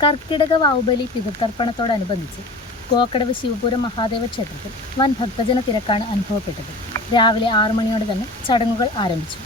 കർക്കിടക വാവുബലി പിതൃതർപ്പണത്തോടനുബന്ധിച്ച് കോക്കടവ് ശിവപുരം മഹാദേവ ക്ഷേത്രത്തിൽ വൻ ഭക്തജന തിരക്കാണ് അനുഭവപ്പെട്ടത്. രാവിലെ ആറു മണിയോടെ തന്നെ ചടങ്ങുകൾ ആരംഭിച്ചു.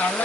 കള്ള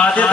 ആദ്യം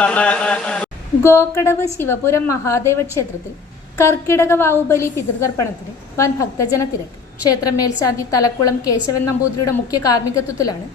ഗോക്കടവ് ശിവപുരം മഹാദേവ ക്ഷേത്രത്തിൽ കർക്കിടക വാവുബലി പിതൃതർപ്പണത്തിന് വൻ ഭക്തജന തിരക്ക്. ക്ഷേത്രം മേൽശാന്തി തലക്കുളം കേശവൻ നമ്പൂതിരിയുടെ മുഖ്യ കാർമ്മികത്വത്തിലാണ്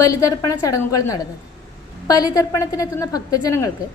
ബലിതർപ്പണ ചടങ്ങുകൾ നടന്നത്. ബലിതർപ്പണത്തിനെത്തുന്ന ഭക്തജനങ്ങൾക്ക്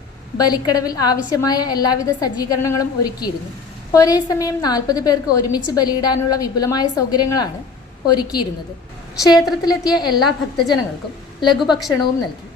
ബലിക്കടവിൽ ആവശ്യമായ എല്ലാവിധ സജ്ജീകരണങ്ങളും ഒരുക്കിയിരുന്നു. ഒരേ സമയം നാൽപ്പത് പേർക്ക് ഒരുമിച്ച് ബലിയിടാനുള്ള വിപുലമായ സൗകര്യങ്ങളാണ് ഒരുക്കിയിരുന്നത്. ക്ഷേത്രത്തിലെത്തിയ എല്ലാ ഭക്തജനങ്ങൾക്കും ലഘുഭക്ഷണവും നൽകി.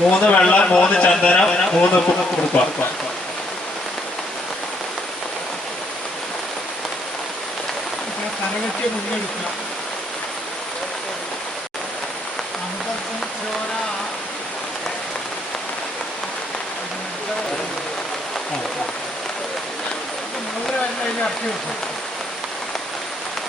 മൂന്ന് വെള്ള മൂന്ന് ചന്ദനം മൂന്ന്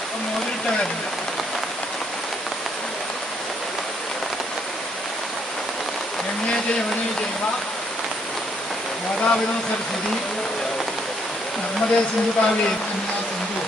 അപ്പം മോതിരിട്ട കാര്യം രമ്യ ജയമണി മാതാപിതാ സരസ്വതി നർമ്മദേ സിന്ധു കാവ്യ സിന്ധു.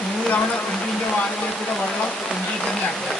മൂന്ന് തവണ കുണ്ടിന്റെ വാനിലേക്കുള്ള വെള്ളം കുഞ്ചി തന്നെ ആക്കുക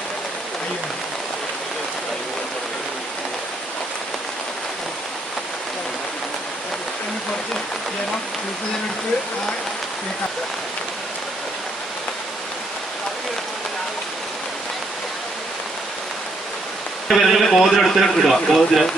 കുറച്ച് ജലം തീർത്ഥജലെടുത്ത് ആ തേക്കാം വിരലിൽ മോതിരം മോതിര ഇടുക. മോതിരം.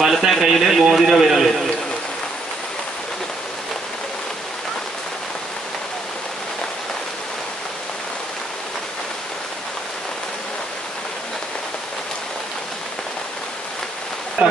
വലത്തെ കയ്യിൽ മോതിര വിരൽ.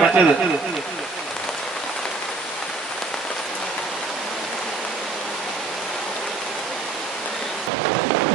മറ്റേത്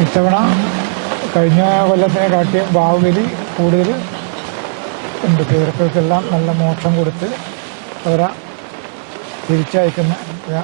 ഇത്തവണ കഴിഞ്ഞ കൊല്ലത്തിനെ കാട്ടിയ ബാഹുബലി കൂടുതൽ ഉണ്ട്. പേർക്കൾക്കെല്ലാം നല്ല മോക്ഷം കൊടുത്ത് അവരെ തിരിച്ചയക്കുന്ന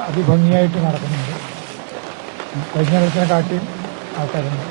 അതിഭംഗിയായിട്ട് നടക്കുന്നുണ്ട്. കഴിഞ്ഞ ദിവസത്തിനെ കാട്ടിയും ആൾക്കാരുണ്ട്.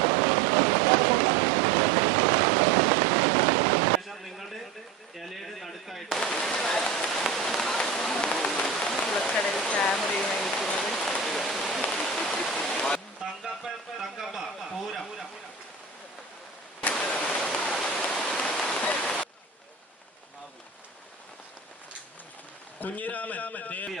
കുഞ്ഞിരാമൻ ദേവിയ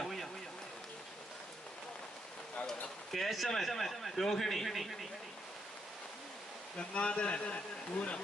കേശവൻ രോഹിണി ഗംഗാധരൻ പൂരം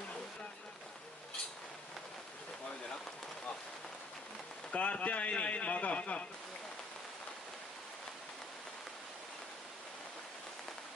കാർത്യായനി മകം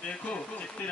രഘു ചിത്തിര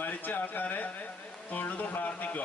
മരിച്ച ആൾക്കാരെ തൊഴുത് പ്രാർത്ഥിക്കുക.